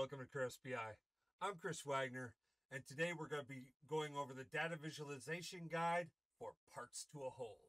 Welcome to KratosBI. I'm Chris Wagner, and today we're going to be going over the data visualization guide for parts to a whole.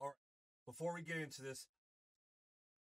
All right, before we get into this,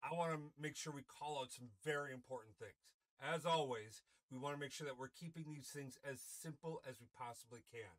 I want to make sure we call out some very important things. As always, we want to make sure that we're keeping these things as simple as we possibly can.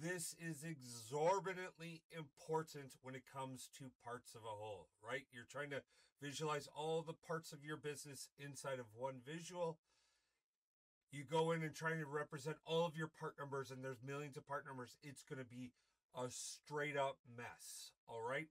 This is exorbitantly important when it comes to parts of a whole, right? You're trying to visualize all the parts of your business inside of one visual. You go in and trying to represent all of your part numbers, and there's millions of part numbers. It's going to be a straight up mess, all right?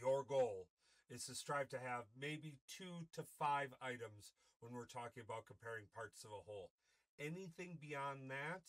Your goal is to strive to have maybe two to five items when we're talking about comparing parts of a whole. Anything beyond that,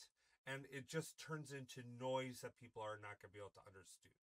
and it just turns into noise that people are not going to be able to understand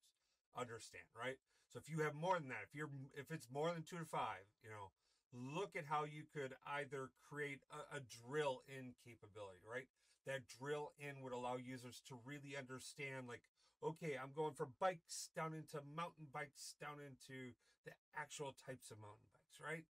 understand right? So if you have more than that if you're if it's more than two to five you know look at how you could either create a, a drill in capability right? That drill in would allow users to really understand like okay i'm going from bikes down into mountain bikes down into the actual types of mountain bikes right?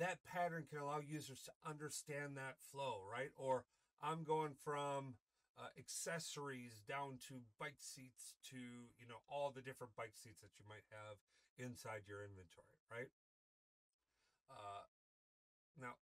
That pattern can allow users to understand that flow right? Or i'm going from uh, accessories down to bike seats to you know all the different bike seats that you might have inside your inventory right uh, now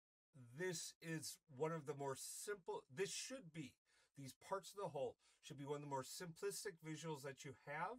this is one of the more simple this should be these parts of the whole should be one of the more simplistic visuals that you have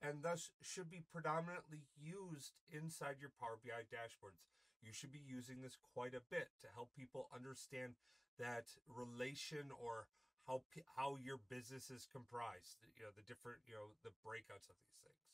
and thus should be predominantly used inside your Power BI dashboards. You should be using this quite a bit to help people understand that relation or how how your business is comprised, you know, the different, you know, the breakouts of these things.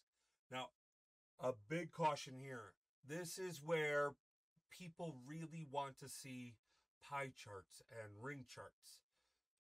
Now, a big caution here. This is where people really want to see pie charts and ring charts.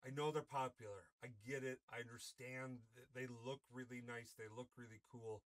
I know they're popular. I get it. I understand. They look really nice. They look really cool.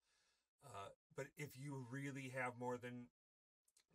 Uh, but if you really have more than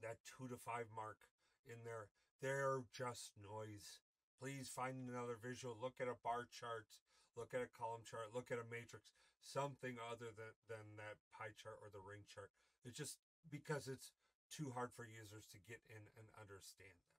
that two to five mark in there, they're just noise. Please find another visual. Look at a bar chart. Look at a column chart. Look at a matrix. Something other than, than that pie chart or the ring chart. It's just because it's too hard for users to get in and understand them.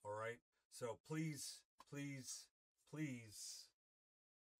All right. So please, please, please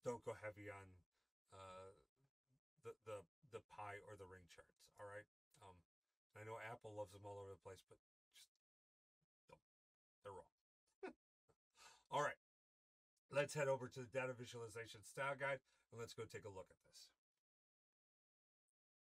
don't go heavy on uh, the, the, the pie or the ring charts. All right. Um, I know Apple loves them all over the place, but just don't. They're wrong. All right, let's head over to the data visualization style guide and let's go take a look at this.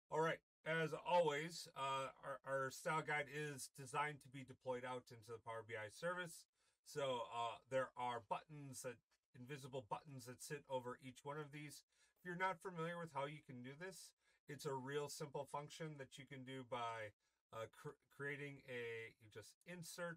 All right, as always, uh, our, our, style guide is designed to be deployed out into the Power BI service. So uh, there are buttons that invisible buttons that sit over each one of these. If you're not familiar with how you can do this, it's a real simple function that you can do by uh, cr creating a, you just insert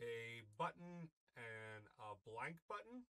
a button blank button.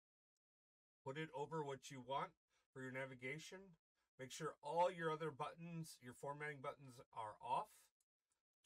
Put it over what you want for your navigation. Make sure all your other buttons, your formatting buttons are off.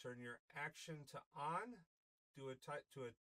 Turn your action to on. Do a type to a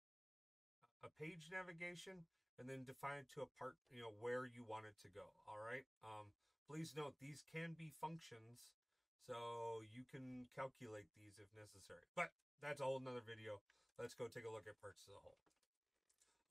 a page navigation and then define it to a part, you know, where you want it to go. All right. Um, please note these can be functions, so you can calculate these if necessary. But that's a whole nother video. Let's go take a look at parts of the whole.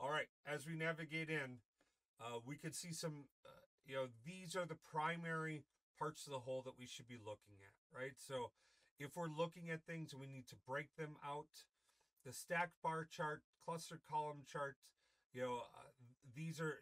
All right, as we navigate in, uh, we could see some, uh, you know, these are the primary parts of the whole that we should be looking at, right? So if we're looking at things and we need to break them out, the stack bar chart, cluster column chart, you know, uh, these are,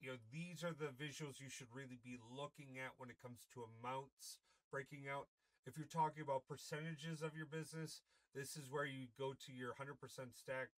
you know, these are the visuals you should really be looking at when it comes to amounts breaking out. If you're talking about percentages of your business, this is where you go to your 100% stack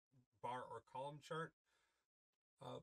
bar or column chart. Uh,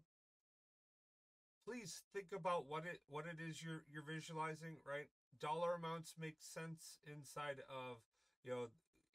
please think about what it what it is you're you're visualizing. Right, dollar amounts make sense inside of you know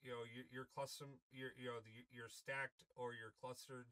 you know your your cluster your you know the, your stacked or your clustered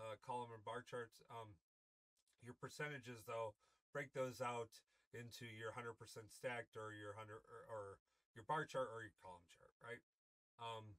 uh, column and bar charts. Um, your percentages though break those out into your 100% stacked or your 100 or, or your bar chart or your column chart right um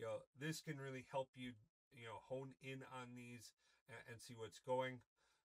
you know this can really help you you know hone in on these and, see what's going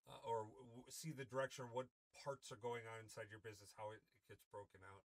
uh, or see the direction what parts are going on inside your business how it, it gets broken out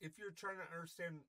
if you're trying to understand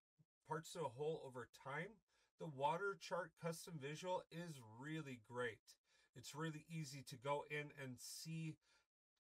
parts of a whole over time, the water chart custom visual is really great. It's really easy to go in and see,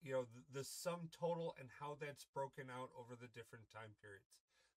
you know, the, the sum total and how that's broken out over the different time periods.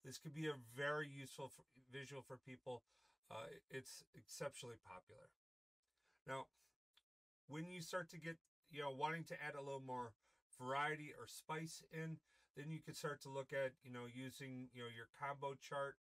This could be a very useful visual for people. Uh, it's exceptionally popular. Now, when you start to get, you know, wanting to add a little more variety or spice in, then you can start to look at, you know, using, you know, your combo chart.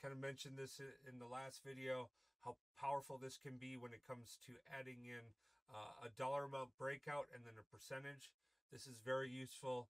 Kind of mentioned this in the last video, how powerful this can be when it comes to adding in uh, a dollar amount breakout and then a percentage. This is very useful.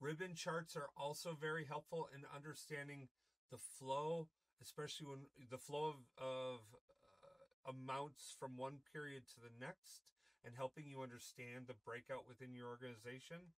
Ribbon charts are also very helpful in understanding the flow, especially when the flow of, of uh, amounts from one period to the next and helping you understand the breakout within your organization.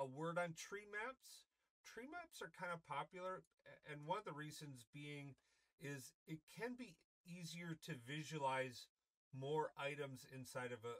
A word on tree maps. Tree maps are kind of popular, and one of the reasons being is it can be easier to visualize more items inside of a,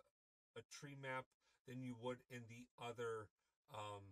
a tree map than you would in the other um,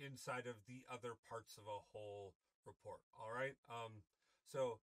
inside of the other parts of a whole report. All right. Um, so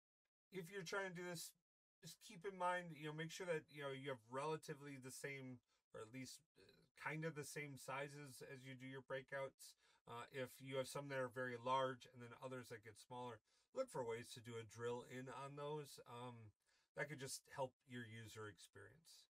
if you're trying to do this, just keep in mind, you know, make sure that, you know, you have relatively the same, or at least uh, kind of the same sizes as you do your breakouts. Uh, if you have some that are very large and then others that get smaller, look for ways to do a drill in on those. Um, that could just help your user experience.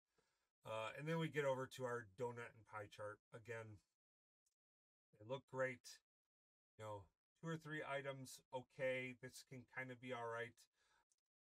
Uh, and then we get over to our donut and pie chart. Again, look great. You know, two or three items, okay. This can kind of be all right.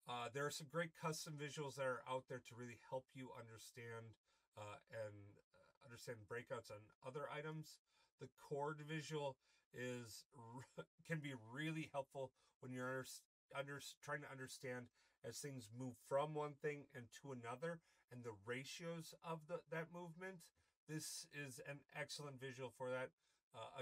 Uh, there are some great custom visuals that are out there to really help you understand uh, and uh, understand breakouts on other items. The chord visual is can be really helpful when you're under, under trying to understand as things move from one thing and to another and the ratios of the that movement. This is an excellent visual for that. Uh,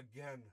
again,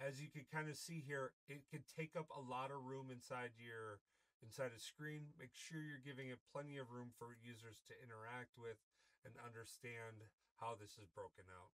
as you can kind of see here, it can take up a lot of room inside your inside a screen. Make sure you're giving it plenty of room for users to interact with and understand how this is broken out.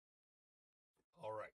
All right.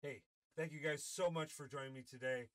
Hey, thank you guys so much for joining me today.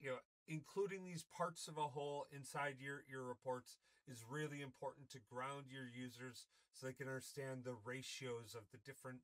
You know, including these parts of a whole inside your, your reports is really important to ground your users so they can understand the ratios of the different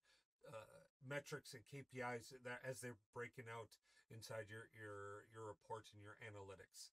uh, metrics and KPIs that as they're breaking out inside your your your reports and your analytics.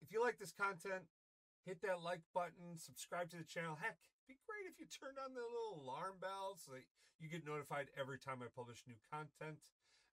If you like this content, hit that like button, subscribe to the channel. Heck, be great if you turned on the little alarm bell so that you get notified every time I publish new content.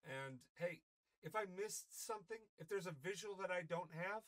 And hey, if I missed something, if there's a visual that I don't have,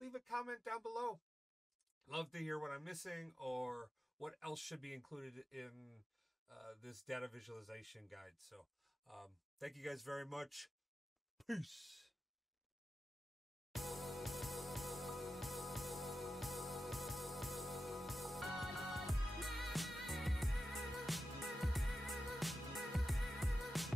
leave a comment down below. Love to hear what I'm missing or what else should be included in uh, this data visualization guide. So um, thank you guys very much. Peace.